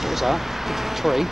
What was that? Tree.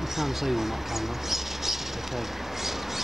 You can't see on that camera. Okay.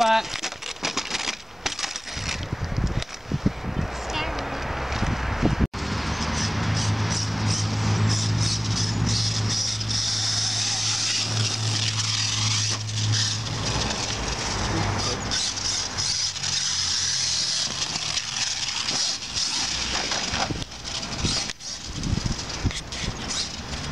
は。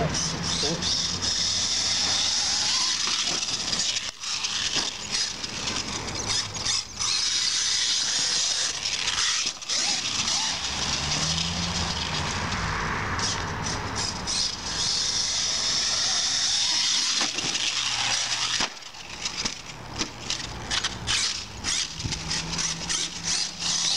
Back. Food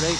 ready?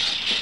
Go. Goodbye.